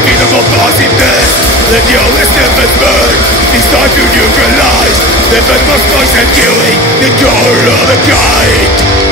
the more positiveness Let your listeners burn It's time to neutralize The venomous noise and killing The core of the kind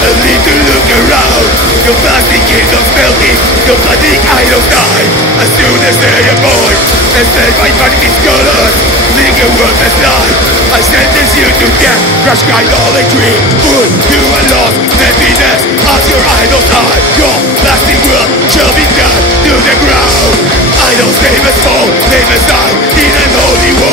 and need to look around Your plastic kingdom's melting Your plastic idols die As soon as they are born And then my body is colors Linger worthless life I sentence you to death Crush idolatry Put you are lost Emptiness as your idols are Your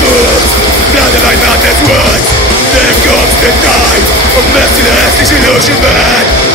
fools Now that I'm not as words There comes the time Of merciless disillusionment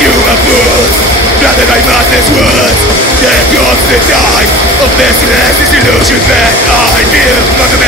you have fools Now that as words There comes the time Of merciless disillusionment I feel like a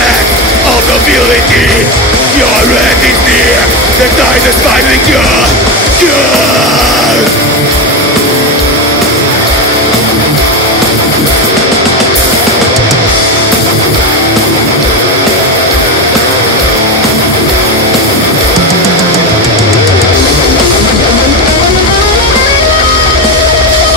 Of nobility Your end is near The time is finally Come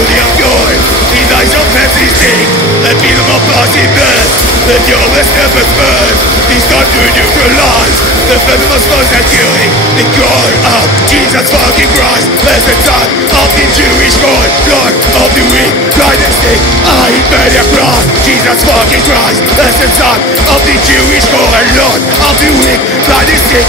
to the unborn In eyes of persisting A beat of positiveness Let your list never burn It's time to neutralize The venomous noise and killing The core of Jesus fucking Christ Blessed son of the Jewish God Lord of the weak, dynasty I bear your cross Jesus fucking Christ Blessed son of the Jewish God Lord of the weak, dynasty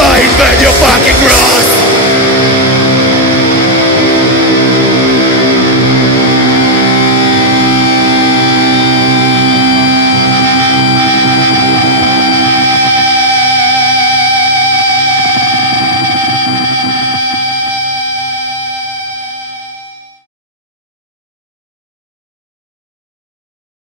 I bear your fucking cross